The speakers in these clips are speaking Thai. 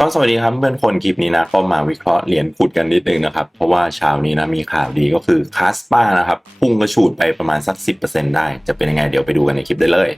ก็สวัสดีครับเพื่อนคนคลิปนี้นะก็มาวิเคราะห์เหรียญขุดกันนิดนึงนะครับ เพราะว่าเช้านี้นะมีข่าวดีก็คือคาสปานะครับ พุ่งกระฉูดไปประมาณสัก 10%ได้ จะเป็นยังไงเดี๋ยวไปดูกันในคลิปได้เลย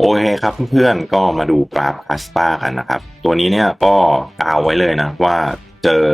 โอเคครับเพื่อนๆก็มาดูกราฟคาสปากันนะครับ ตัวนี้เนี่ยก็กล่าวไว้เลยนะว่าเจอ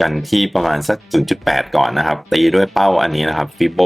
กันที่ประมาณสัก 0.8 ก่อนนะครับ ตีด้วยเป้าอันนี้นะครับฟิโบ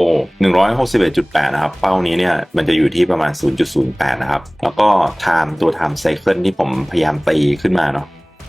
161.8 นะครับ เป้านี้เนี่ยมันจะอยู่ที่ประมาณ 0.08 นะครับ แล้วก็ไทม์ตัวไทม์ไซเคิลที่ผมพยายามตีขึ้นมาเนาะ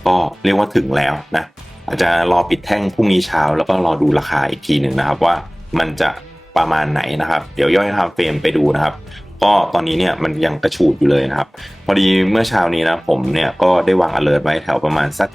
ก็เรียกว่าถึงแล้วนะอาจจะรอปิดแท่งพรุ่งนี้เช้า แล้วก็รอดูราคาอีกทีหนึ่งนะครับว่ามันจะประมาณไหนนะครับ เดี๋ยวย่อยทำเฟรมไปดูนะครับ ก็ตอนนี้เนี่ยมันยังกระฉูดอยู่เลยนะครับ พอดีเมื่อเช้านี้นะผมเนี่ยก็ได้วาง alert ไว้แถวประมาณสัก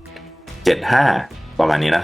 0.75 ประมาณนี้นะ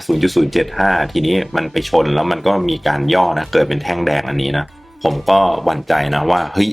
0.075 ทีนี้มันไปชนแล้วมันก็มีการย่อนะเกิดเป็นแท่งแดงอันนี้นะผมก็หวั่นใจนะว่าเฮ้ย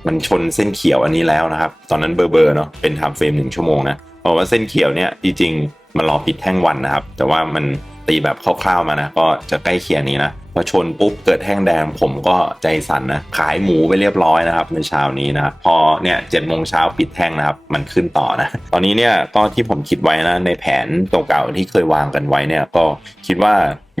มันชนเส้นเขียวอันนี้แล้วนะครับ ตอนนั้นเบอร์เบอร์เนาะเป็นไทม์เฟรมหนึ่งชั่วโมงนะ บอกว่าเส้นเขียวเนี่ยจริงๆมันรอปิดแท่งวันนะครับ แต่ว่ามันตีแบบคร่าวๆมานะก็จะใกล้เคียงนี้นะพอชนปุ๊บเกิดแท่งแดงผมก็ใจสั่นนะขายหมูไปเรียบร้อยนะครับในเช้านี้นะพอเนี่ยเจ็ดโมงเช้าปิดแท่งนะครับมันขึ้นต่อนะตอนนี้เนี่ยก็ที่ผมคิดไว้นะในแผนเก่าๆที่เคยวางกันไว้เนี่ยก็คิดว่าอ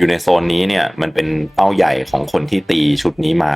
ยู่ในโซนนี้เนี่ยมันเป็นเป้าใหญ่ของคนที่ตีชุดนี้มา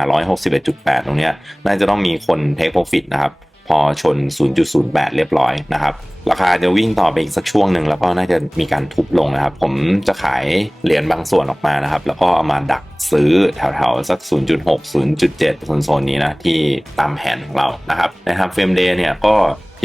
161.8 ตรงเนี้ยน่าจะต้องมีคนเทคโปรฟิตนะครับ พอชน 0.08 เรียบร้อยนะครับราคาจะวิ่งต่อไปอีกสักช่วงหนึ่งแล้วก็น่าจะมีการทุบลงนะครับ ผมจะขายเหรียญบางส่วนออกมานะครับ แล้วก็เอามาดักซื้อแถวๆ สัก 0.6 0.7โซนๆนี้นะ ที่ตามแผนของเรานะครับในทำเฟรมเดย์เนี่ยก็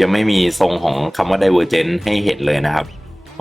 ยังไม่มีทรงของคำว่า divergent ให้เห็นเลยนะครับ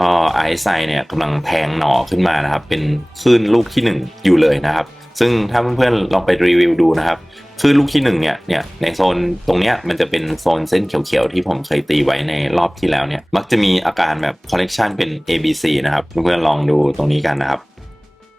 ก็ไอซ์ไซเนี่ยกำลังแทงหน่อขึ้นมานะครับ เป็นคลื่นลูกที่ 1 อยู่เลยนะครับ ซึ่งถ้าเพื่อนๆลองไปรีวิวดูนะครับ คลื่นลูกที่1เนี่ยเนี่ยในโซนตรงเนี้ยมันจะเป็นโซนเส้นเขียวๆที่ผมเคยตีไว้ในรอบที่แล้วเนี่ยมักจะมีอาการแบบคอลเลกชันเป็น A B C นะครับเพื่อนๆลองดูตรงนี้กันนะครับ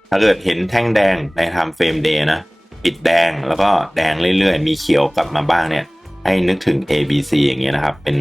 ถ้าเกิดเห็นแท่งแดงในไทม์เฟรมเดย์นะปิดแดงแล้วก็แดงเรื่อยๆ มีเขียวกลับมาบ้างเนี่ยให้นึกถึง A B C อย่างเงี้ยนะครับ เป็น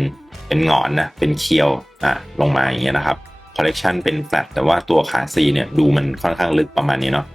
เป็นหงอนนะเป็นเคียวอะลงมาอย่างเงี้ยนะครับคอลเลกชันเป็นแฟลตแต่ว่าตัวขา C เนี่ยดูมันค่อนข้างลึกประมาณนี้เนาะ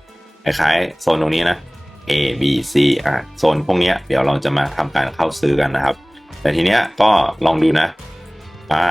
คล้ายๆโซนตรงนี้นะ A B C อะโซนพวกนี้เดี๋ยวเราจะมาทำการเข้าซื้อกันนะครับ แต่ทีเนี้ยก็ลองดูนะอ่า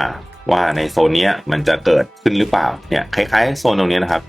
ว่าในโซนเนี้ยมันจะเกิดขึ้นหรือเปล่าเนี่ยคล้ายๆโซนตรงนี้นะครับ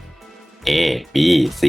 A B C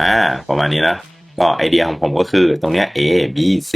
อ่าประมาณนี้นะก็ไอเดียของผมก็คือตรงเนี้ย A B C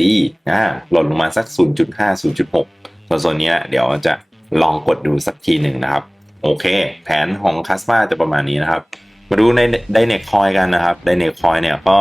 อ่าหล่นลงมาสัก 0.5 0.6ส่วนโซนเนี้ยเดี๋ยวจะลองกดดูสักทีหนึ่งนะครับ โอเค แผนของคัสมาจะประมาณนี้นะครับ มาดูในไดเนคคอยกันนะครับไดเนคคอยเนี่ยก็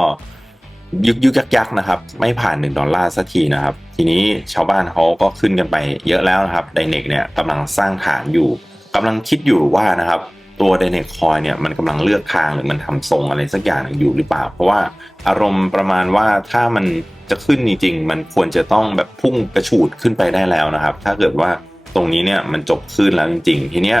ยึกยึกยักยักนะครับ ไม่ผ่าน 1 ดอลลาร์สักทีนะครับ ทีนี้ชาวบ้านเขาก็ขึ้นกันไปเยอะแล้วนะครับไดเนกเนี่ยกำลังสร้างฐานอยู่กำลังคิดอยู่ว่านะครับตัวไดเนกคอยเนี่ยมันกำลังเลือกทางหรือมันทำทรงอะไรสักอย่างอยู่หรือเปล่า เพราะว่าอารมณ์ประมาณว่าถ้ามันจะขึ้นจริงๆมันควรจะต้องแบบพุ่งกระฉูดขึ้นไปได้แล้วนะครับ ถ้าเกิดว่าตรงนี้เนี่ยมันจบขึ้นแล้วจริง ๆ ทีเนี้ย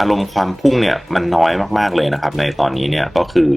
อารมณ์ความพุ่งเนี่ยมันน้อยมากๆเลยนะครับ ในตอนนี้เนี่ยก็คือ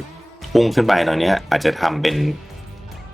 พุ่งขึ้นไปตอนนี้อาจจะทำเป็น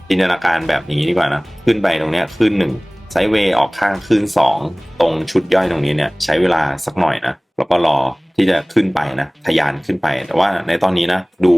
จินตนาการแบบนี้ดีกว่านะ ขึ้นไปตรงเนี้ยขึ้นหนึ่งไซด์เวย์ออกข้างขึ้นสองตรงชุดย่อยตรงนี้เนี่ยใช้เวลาสักหน่อยนะแล้วก็รอที่จะขึ้นไปนะทะยานขึ้นไป แต่ว่าในตอนนี้นะดู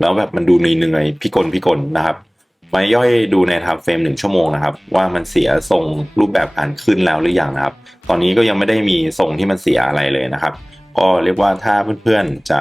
แล้วแบบมันดูเหนื่อยๆพิกลพิกลนะครับมาย่อยดูในทม์เฟรมหนึ่งชั่วโมงนะครับ ว่ามันเสียทรงรูปแบบการขึ้นแล้วหรือยังนะครับ ตอนนี้ก็ยังไม่ได้มีทรงที่มันเสียอะไรเลยนะครับ ก็เรียกว่าถ้าเพื่อนๆจะ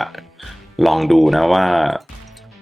ลองดูนะว่า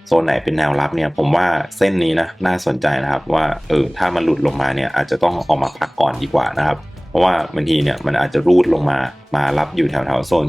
โซนไหนเป็นแนวรับเนี่ยผมว่าเส้นนี้นะน่าสนใจนะครับว่าเออถ้ามันหลุดลงมาเนี่ยอาจจะต้องออกมาพักก่อนดีกว่านะครับเพราะว่าบางทีเนี่ยมันอาจจะรูดลงมามารับอยู่แถวๆโซน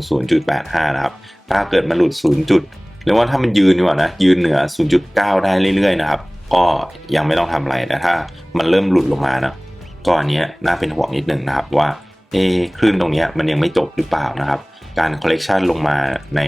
0.85 นะครับถ้าเกิดมันหลุด 0 จุดหรือว่าถ้ามันยืนดีกว่านะยืนเหนือ 0.9 ได้เรื่อยๆนะครับก็ยังไม่ต้องทำอะไรแต่ถ้ามันเริ่มหลุดลงมานะก็อันเนี้ยน่าเป็นห่วงนิดนึงนะครับว่าเอ๊คลื่นตรงเนี้ยมันยังไม่จบหรือเปล่านะครับ การคอลเลกชันลงมาใน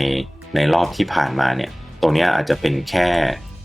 ในรอบที่ผ่านมาเนี่ย ตรงนี้อาจจะเป็นแค่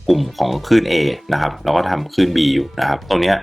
กลุ่มของคลื่น A นะครับ แล้วก็ทำคลื่น B อยู่นะครับ ตรงนี้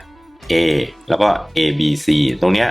A แล้วก็ A B C ตรงนี้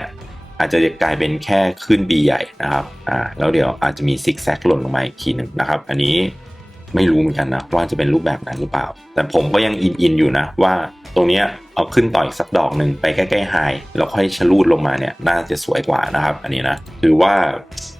อาจจะกลายเป็นแค่คลื่น B ใหญ่นะครับ อ่า แล้วเดี๋ยวอาจจะมีซิกแซกหล่นลงมาอีกทีหนึ่งนะครับ อันนี้ไม่รู้เหมือนกันนะว่าจะเป็นรูปแบบนั้นหรือเปล่า แต่ผมก็ยังอินอินอยู่นะว่าตรงนี้เอาขึ้นต่ออีกสักดอกหนึ่งไปใกล้ๆไฮแล้วค่อยชะลูดลงมาเนี่ยน่าจะสวยกว่านะครับ อันนี้นะถือว่า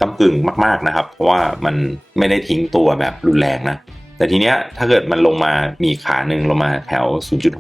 ต้ากึ่งมากๆนะครับ เพราะว่ามันไม่ได้ทิ้งตัวแบบรุนแรงนะ แต่ทีเนี้ยถ้าเกิดมันลงมามีขาหนึ่งลงมาแถว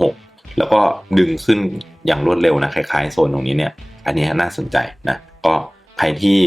0.6 แล้วก็ดึงขึ้นอย่างรวดเร็วนะคล้ายๆโซนตรงนี้เนี่ยอันนี้น่าสนใจนะก็ใครที่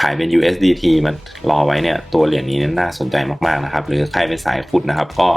ขายเป็น USDT มันรอไว้เนี่ยตัวเหรียญนี้น่าสนใจมากๆนะครับ หรือใครเป็นสายขุดนะครับ ก็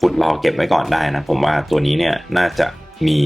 ขุดรอเก็บไว้ก่อนได้นะ ผมว่าตัวนี้เนี่ยน่าจะมี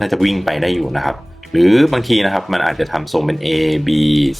น่าจะวิ่งไปได้อยู่นะครับ หรือบางทีนะครับมันอาจจะทำทรงเป็น A B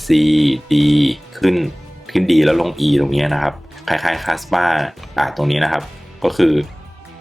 C D ขึ้นขึ้น D แล้วลง E ตรงนี้นะครับ คล้ายๆคาสปาอ่าตรงนี้นะครับ ก็คือ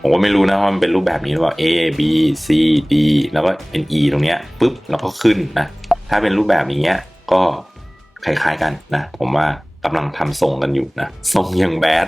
ผมก็ไม่รู้นะว่ามันเป็นรูปแบบนี้หรือเปล่า A B C D แล้วก็เป็น E ตรงเนี้ยปุ๊บแล้วก็ขึ้นนะ ถ้าเป็นรูปแบบอย่างเงี้ยก็คล้ายๆกันนะ ผมว่ากำลังทำทรงกันอยู่นะทรงยังแบด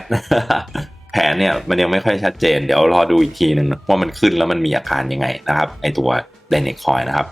แผนเนี่ยมันยังไม่ค่อยชัดเจน เดี๋ยวรอดูอีกทีหนึ่งว่ามันขึ้นแล้วมันมีอาการยังไงนะครับไอตัว d y n a c Coin นะครับ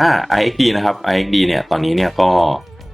อ่า IXD นะครับ IXD เนี่ยตอนนี้เนี่ยก็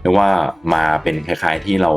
เรียกว่ามาเป็นคล้ายๆที่เรา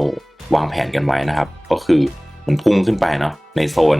วางแผนกันไว้นะครับ ก็คือมันพุ่งขึ้นไปเนาะในโซน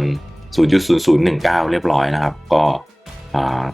0.0019 เรียบร้อยนะครับ ก็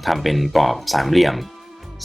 ทำเป็นกรอบสามเหลี่ยม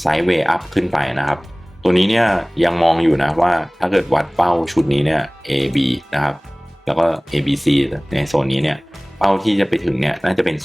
ไซด์เวย์อัพขึ้นไปนะครับ ตัวนี้เนี่ยยังมองอยู่นะว่าถ้าเกิดวัดเป้าชุดนี้เนี่ย AB นะครับ แล้วก็ ABC ในโซนนี้เนี่ยเป้าที่จะไปถึงเนี่ยน่าจะเป็น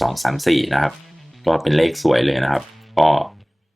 0.00234 นะครับ ก็เป็นเลขสวยเลยนะครับ ก็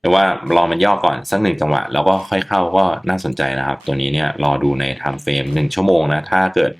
เรียกว่ารอมันย่อก่อนสักหนึ่งจังหวะ แล้วก็ค่อยเข้าก็น่าสนใจนะครับ ตัวนี้เนี่ยรอดูในไทม์เฟรม1ชั่วโมงนะถ้าเกิด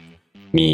มี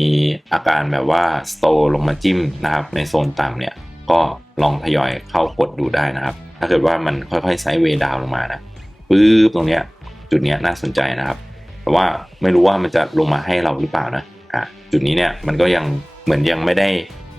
อาการแบบว่าสโตลงมาจิ้มนะครับในโซนต่ำเนี่ยก็ลองทยอยเข้ากดดูได้นะครับ ถ้าเกิดว่ามันค่อยๆไซด์เวย์ดาวลงมานะปื๊บตรงเนี้ยจุดเนี้ยน่าสนใจนะครับ แต่ว่าไม่รู้ว่ามันจะลงมาให้เราหรือเปล่านะอะจุดนี้เนี่ยมันก็ยังเหมือนยังไม่ได้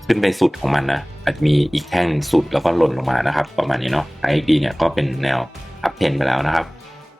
ขึ้นไปสุดของมันนะ อาจจะมีอีกแท่งหนึ่งสุดแล้วก็หล่นลงมานะครับ ประมาณนี้เนาะ IXD เนี่ยก็เป็นแนวอัพเทนไปแล้วนะครับ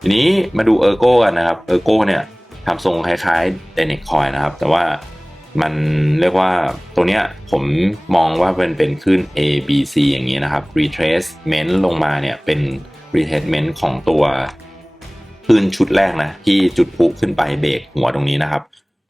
ทีนี้มาดูเออร์โก้กันนะครับเออร์โก้เนี่ยทำทรงคล้ายๆ d y n a c Coin นะครับ แต่ว่ามันเรียกว่าตัวเนี้ยผมมองว่าเป็นเป็นขึ้น A B C อย่างนี้นะครับ retracement ลงมาเนี่ยเป็น retracement ของตัวขึ้นชุดแรกนะที่จุดพุขึ้นไปเบรกหัวตรงนี้นะครับ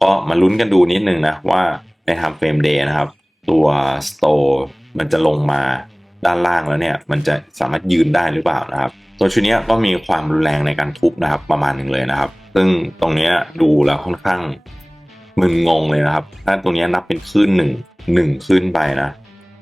ก็มาลุ้นกันดูนิดนึงนะว่าในทำเฟรมเดย์นะครับ ตัว store มันจะลงมาด้านล่างแล้วเนี่ย มันจะสามารถยืนได้หรือเปล่านะครับ ตัวชุดนี้ก็มีความรุนแรงในการทุบนะครับ ประมาณหนึ่งเลยนะครับ ซึ่งตรงนี้ดูแล้วค่อนข้างมึนงงเลยนะครับ ถ้าตรงนี้นับเป็นขึ้นหนึ่งหนึ่งขึ้นไปนะ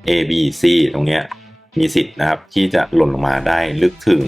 A B C ตรงนี้มีสิทธิ์นะครับ ที่จะหล่นลงมาได้ลึกถึง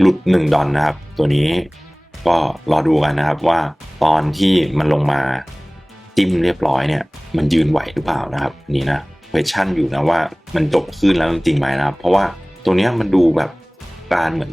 หลุด 1 ดอลนะครับ ตัวนี้ก็รอดูกันนะครับว่าตอนที่มันลงมาจิ้มเรียบร้อยเนี่ย มันยืนไหวหรือเปล่านะครับ นี่นะ question อยู่นะว่ามันจบขึ้นแล้วจริงไหมนะครับเพราะว่าตัวนี้มันดูแบบการเหมือน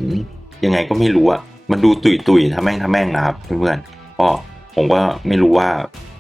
ยังไงก็ไม่รู้อะมันดูตุยตุยทำแม่งทำแม่งนะครับเพื่อนๆก็ผมก็ไม่รู้ว่า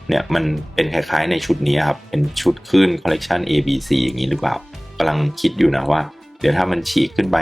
เนี่ยมันเป็นคล้ายๆในชุดนี้ครับ เป็นชุดขึ้นคอลเลกชัน A B C อย่างนี้หรือเปล่ากำลังคิดอยู่นะว่า เดี๋ยวถ้ามันฉีกขึ้นไป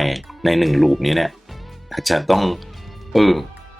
ในหนึ่งลูปนี้เนี่ยอาจจะต้องเออ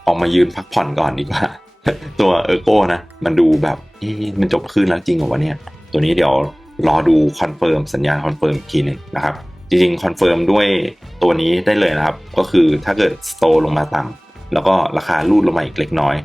ออกมายืนพักผ่อนก่อนดีกว่า ตัวเออร์โก้นะ มันดูแบบมันจบขึ้นแล้วจริงเหรอวะเนี่ย ตัวนี้เดี๋ยว รอดูคอนเฟิร์มสัญญาณคอนเฟิร์มทีหนึ่งนะครับ จริงๆคอนเฟิร์มด้วยตัวนี้ได้เลยนะครับ ก็คือถ้าเกิดสโตลงมาต่ำแล้วก็ราคาลูดลงมาอีกเล็กน้อย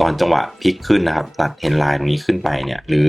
ตอนจังหวะพลิกขึ้นนะครับ ตัดเทนไลน์ตรงนี้ขึ้นไปเนี่ยหรือ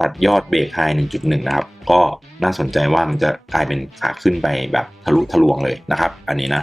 ตัดยอดเบรกไฮ1.1 นะครับ ก็น่าสนใจว่ามันจะกลายเป็นขาขึ้นไปแบบทะลุทะลวงเลยนะครับ อันนี้นะ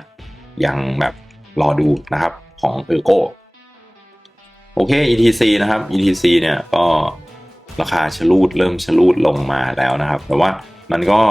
ยังแบบรอดูนะครับของเออร์โกโอเค ETC นะครับ ETC เนี่ยก็ ราคาชะลูดเริ่มชะลูดลงมาแล้วนะครับ แต่ว่ามันก็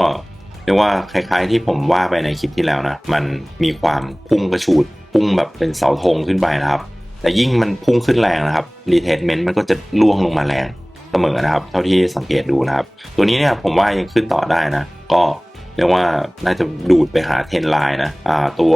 เรียกว่าคล้ายๆที่ผมว่าไปในคลิปที่แล้วนะ มันมีความพุ่งกระฉูดพุ่งแบบเป็นเสาธงขึ้นไปนะครับ แต่ยิ่งมันพุ่งขึ้นแรงนะครับ retracement มันก็จะล่วงลงมาแรงเสมอนะครับ เท่าที่สังเกตดูนะครับ ตัวนี้เนี่ยผมว่ายังขึ้นต่อได้นะ ก็เรียกว่าน่าจะดูดไปหาเทนไลน์นะอ่าตัว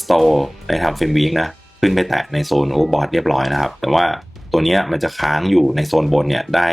store ในทำเฟรมวีกนะขึ้นไปแตะในโซนโอเวอร์บอทเรียบร้อยนะครับ แต่ว่า ตัวนี้มันจะค้างอยู่ในโซนบนเนี่ยได้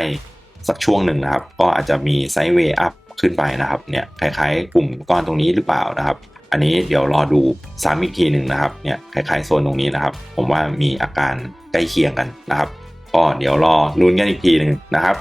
สักช่วงหนึ่งนะครับ ก็อาจจะมีไซด์เวย์อัพขึ้นไปนะครับเนี่ยคล้ายๆ กลุ่มก้อนตรงนี้หรือเปล่านะครับ อันนี้เดี๋ยวรอดูซ้ำอีกทีหนึ่งนะครับเนี่ยคล้ายๆโซนตรงนี้นะครับ ผมว่ามีอาการใกล้เคียงกันนะครับ ก็เดี๋ยวรอลุ้นกันอีกทีหนึ่งนะครับ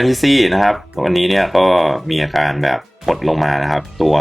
LTC นะครับวันนี้เนี่ยก็มีอาการแบบหดลงมานะครับ ตัว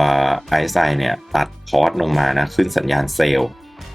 ไอซ์ไซเนี่ยตัดคอร์สลงมานะขึ้นสัญญาณเซลล์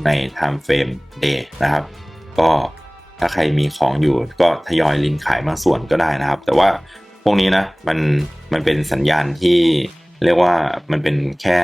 ใน Time Frame Day นะครับ ก็ถ้าใครมีของอยู่ก็ทยอยลินขายบางส่วนก็ได้นะครับ แต่ว่าพวกนี้นะมันมันเป็นสัญญาณที่เรียกว่ามันเป็นแค่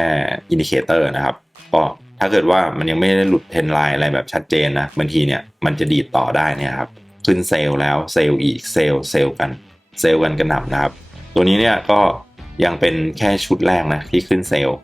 อินดิเคเตอร์นะครับ ก็ถ้าเกิดว่ามันยังไม่ได้หลุดเทนไลน์อะไรแบบชัดเจนนะบางทีเนี่ยมันจะดีดต่อได้นี่ครับขึ้นเซลล์แล้วเซลล์อีกเซลล์เซลล์กันเซลล์กันกระหน่ำนะครับ ตัวนี้เนี่ยก็ยังเป็นแค่ชุดแรกนะที่ขึ้นเซลล์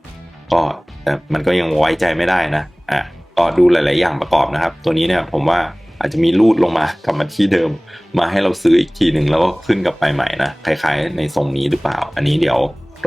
ก็แต่มันก็ยังไว้ใจไม่ได้นะอะก็ดูหลาย ๆ อย่างประกอบนะครับ ตัวนี้เนี่ยผมว่า อาจจะมีรูดลงมากลับมาที่เดิม มาให้เราซื้ออีกทีหนึ่งแล้วก็ขึ้นกลับไปใหม่นะคล้ายๆ ในทรงนี้หรือเปล่า อันนี้เดี๋ยว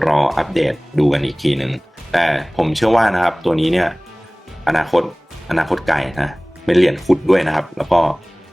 รออัปเดตดูกันอีกทีหนึ่งแต่ผมเชื่อว่านะครับตัวนี้เนี่ยอนาคตอนาคตไกลนะเป็นเหรียญขุดด้วยนะครับ แล้วก็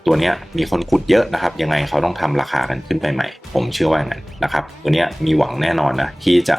ตัวนี้มีคนขุดเยอะนะครับ ยังไงเขาต้องทำราคากันขึ้นไปใหม่ ผมเชื่อว่างั้นนะครับ ตัวนี้มีหวังแน่นอนนะที่จะ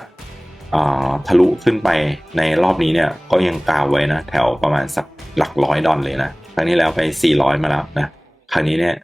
ทะลุขึ้นไปในรอบนี้เนี่ยก็ยังกาวไว้นะ แถวประมาณสักหลักร้อยดอลเลยนะ ครั้งนี้แล้วไป 400 มาแล้วนะครั้งนี้เนี่ย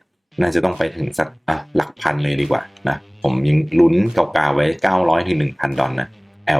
น่าจะต้องไปถึงสักอะหลักพันเลยดีกว่านะผมยังลุ้นเก่าๆไว้ 900ถึง1,000 ดอลนะ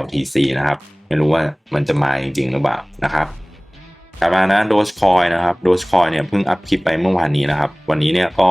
LTC นะครับ ไม่รู้ว่ามันจะมาจริงๆหรือเปล่านะครับกลับมานะโดชคอยนะครับโดชคอยเนี่ยเพิ่งอัพคลิปไปเมื่อวานนี้นะครับ วันนี้เนี่ยก็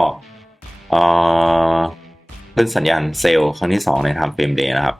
เอ่อขึ้นสัญญาณเซลล์ครั้งที่ 2 ในทำเฟรมเดย์นะครับ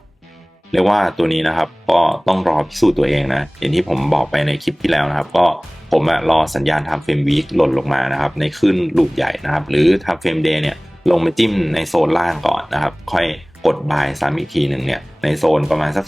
เรียกว่าตัวนี้นะครับก็ต้องรอพิสูจน์ตัวเองนะอย่างที่ผมบอกไปในคลิปที่แล้วนะครับ ก็ ผมอะรอสัญญาณทำเฟรมวีคหล่นลงมานะครับ ในขึ้นลูปใหญ่นะครับ หรือทำเฟรมเดย์เนี่ยลงมาจิ้มในโซนล่างก่อนนะครับ ค่อยกดบายซ้ำอีกทีหนึ่งเนี่ยในโซนประมาณสัก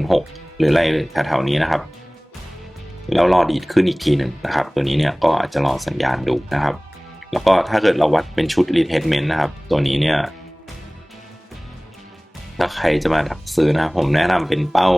0.06 หรืออะไรแถวๆนี้นะครับ แล้วรอดีดขึ้นอีกทีหนึ่งนะครับ ตัวนี้เนี่ยก็อาจจะรอสัญญาณดูนะครับ แล้วก็ถ้าเกิดเราวัดเป็นชุด retestment นะครับ ตัวนี้เนี่ยถ้าใครจะมาดักซื้อนะครับผมแนะนำเป็นเป้า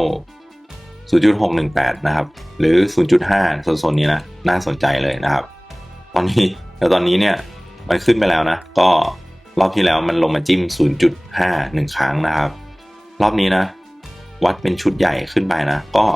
0.618 นะครับ หรือ 0.5โซนๆนี้นะน่าสนใจเลยนะครับ ตอนนี้แต่ตอนนี้เนี่ยมันขึ้นไปแล้วนะ ก็รอบที่แล้วมันลงมาจิ้ม 0.5หนึ่งครั้งนะครับ รอบนี้นะ วัดเป็นชุดใหญ่ขึ้นไปนะ ก็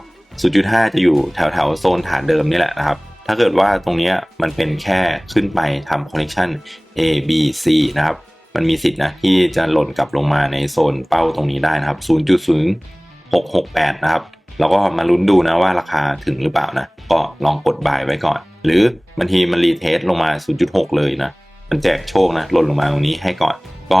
0.5 จะอยู่แถวแถวๆโซนฐานเดิมนี่แหละนะครับ ถ้าเกิดว่าตรงนี้มันเป็นแค่ขึ้นไปทำ collection A B C นะครับ มันมีสิทธินะที่จะหล่นกลับลงมาในโซนเป้าตรงนี้ได้นะครับ 0.0668 นะครับ แล้วก็มาลุ้นดูนะว่าราคาถึงหรือเปล่านะ ก็ลองกดบายไว้ก่อน หรือบางทีมันรีเทสลงมา 0.6 เลยนะ มันแจกโชคนะหล่นลงมาตรงนี้ให้ก่อน ก็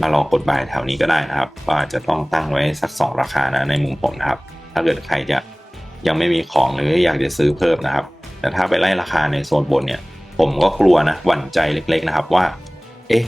มารองกดบายแถวนี้ก็ได้นะครับก็อาจจะต้องตั้งไว้สัก 2 ราคานะในมุมผมนะครับ ถ้าเกิดใครจะยังไม่มีของหรืออยากจะซื้อเพิ่มนะครับ แต่ถ้าไปไล่ราคาในโซนบนเนี่ย ผมก็กลัวนะหวั่นใจเล็กๆนะครับว่า เอ๊ะ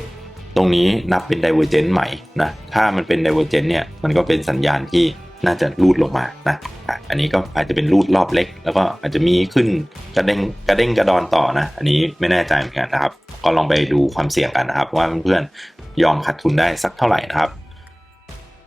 ตรงนี้นับเป็น divergent ใหม่นะ ถ้ามันเป็น divergent เนี่ย มันก็เป็นสัญญาณที่ น่าจะรูดลงมานะอะอันนี้ก็อาจจะเป็นรูดรอบเล็ก แล้วก็อาจจะมีขึ้นกระเด้งกระเด้งกระดอนต่อนะ อันนี้ไม่แน่ใจเหมือนกันนะครับ ก็ลองไปดูความเสี่ยงกันนะครับ ว่าเพื่อนๆยอมขาดทุนได้สักเท่าไหร่นะครับ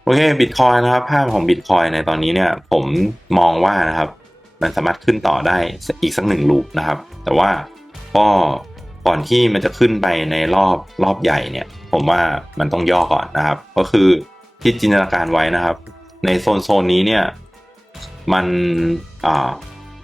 โอเคบิตคอยนะครับภาพของบิตคอยในตอนนี้เนี่ยผมมองว่านะครับ มันสามารถขึ้นต่อได้อีกสักหนึ่งลูปนะครับ แต่ว่าก็ก่อนที่มันจะขึ้นไปในรอบรอบใหญ่เนี่ย ผมว่ามันต้องย่อก่อนนะครับ ก็คือที่จินตนาการไว้นะครับ ในโซนโซนนี้เนี่ยมัน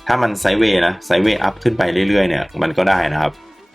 ถ้ามันไซเวย์นะไซเวย์อัพขึ้นไปเรื่อยๆเนี่ยมันก็ได้นะครับ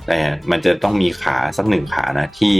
แต่มันจะต้องมีขาสักหนึ่งขานะที่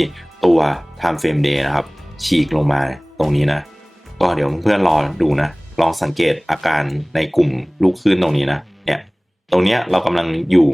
ตัว time frame day นะครับ ฉีกลงมาตรงนี้นะ ก็เดี๋ยวเพื่อนรอดูนะ ลองสังเกตอาการในกลุ่มลูกคลื่นตรงนี้นะเนี่ยตรงเนี้ยเรากำลังอยู่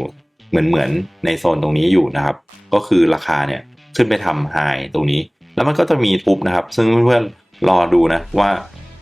เหมือนเหมือนในโซนตรงนี้อยู่นะครับ ก็คือราคาเนี่ยขึ้นไปทำไฮตรงนี้ แล้วมันก็จะมีทุบนะครับ ซึ่งเพื่อนๆรอดูนะว่า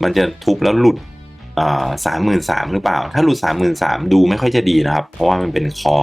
มันจะทุบแล้วหลุดสามหมื่นสามหรือเปล่า ถ้าหลุดสามหมื่นสามดูไม่ค่อยจะดีนะครับ เพราะว่ามันเป็นคอ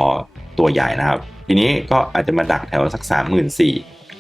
ตัวใหญ่นะครับ ทีนี้ก็อาจจะมาดักแถวสักสามหมื่นสี่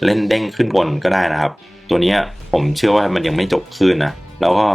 เล่นเด้งขึ้นบนก็ได้นะครับ ตัวนี้ผมเชื่อว่ามันยังไม่จบขึ้นนะ แล้วก็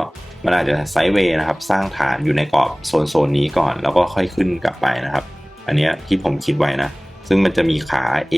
มันอาจจะไซด์เวย์นะครับ สร้างฐานอยู่ในกรอบโซนโซนนี้ก่อน แล้วก็ค่อยขึ้นกลับไปนะครับ อันนี้ที่ผมคิดไว้นะ ซึ่งมันจะมีขา A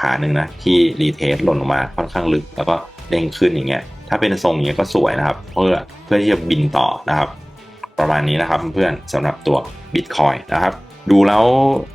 ขาหนึ่งนะที่รีเทสหล่นลงมาค่อนข้างลึก แล้วก็เด้งขึ้นอย่างเงี้ย ถ้าเป็นทรงอย่างเงี้ยก็สวยนะครับ เพื่อเพื่อที่จะบินต่อนะครับ ประมาณนี้นะครับเพื่อนๆสำหรับตัว Bitcoin นะครับ ดูแล้ว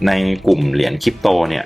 ในกลุ่มเหรียญคริปโตเนี่ย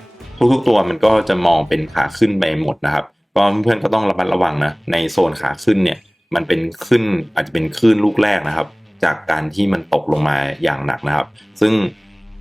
ทุกๆตัวมันก็จะมองเป็นขาขึ้นไปหมดนะครับก็เพื่อนก็ต้องระมัดระวังนะในโซนขาขึ้นเนี่ยมันเป็นขึ้นอาจจะเป็นคลื่นลูกแรกนะครับ จากการที่มันตกลงมาอย่างหนักนะครับ ซึ่ง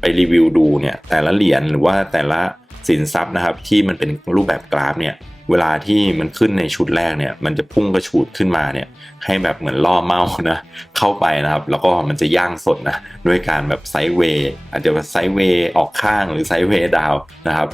ไปรีวิวดูเนี่ยแต่ละเหรียญหรือว่าแต่ละสินทรัพย์นะครับ ที่มันเป็นรูปแบบกราฟเนี่ย เวลาที่มันขึ้นในชุดแรกเนี่ย มันจะพุ่งกระฉูดขึ้นมาเนี่ย ให้แบบเหมือนล่อเมานะเข้าไปนะครับ แล้วก็มันจะย่างสดนะด้วยการแบบไซด์เวย์อาจจะไซด์เวย์ออกข้างหรือไซด์เวย์ดาวนะครับ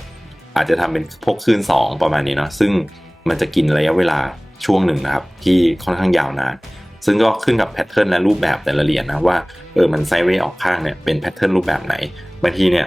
อาจจะทำเป็นพวกคลื่น2 ประมาณนี้เนาะซึ่งมันจะกินระยะเวลาช่วงหนึ่งนะครับ ที่ค่อนข้างยาวนานซึ่งก็ขึ้นกับแพทเทิร์นและรูปแบบแต่ละเหรียญนะว่าเออมันไซด์เวย์ออกข้างเนี่ยเป็นแพทเทิร์นรูปแบบไหนบางทีเนี่ย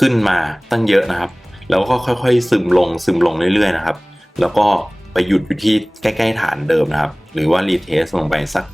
ขึ้นมาตั้งเยอะนะครับ แล้วก็ค่อยๆ ซึมลงซึมลงเรื่อยๆนะครับ แล้วก็ไปหยุดอยู่ที่ใกล้ๆฐานเดิมนะครับ หรือว่ารีเทสลงไปสัก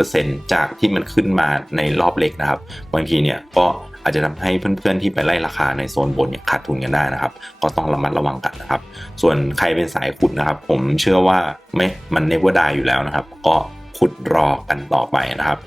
70%จากที่มันขึ้นมาในรอบเล็กนะครับ บางทีเนี่ยก็อาจจะทำให้เพื่อนๆที่ไปไล่ราคาในโซนบนเนี่ยขาดทุนกันได้นะครับ ก็ต้องระมัดระวังกันนะครับ ส่วนใครเป็นสายขุดนะครับ ผมเชื่อว่าไม่มันเน v ว r ดอยู่แล้วนะครับ ก็ขุดรอกันต่อไปนะครับ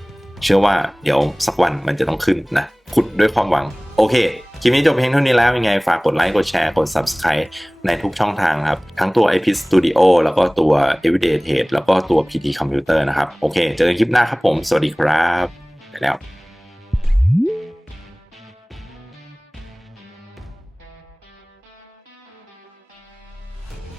เชื่อว่าเดี๋ยวสักวันมันจะต้องขึ้นนะขุดด้วยความหวังโอเค คลิปนี้จบเพียงเท่านี้แล้วยังไงฝากกดไลค์กดแชร์กด Subscribe ในทุกช่องทางครับ ทั้งตัว IP Studio แล้วก็ตัว Everyday Trade แล้วก็ตัว PT Computer นะครับ โอเค เจอกันคลิปหน้าครับผม สวัสดีครับไปแล้ว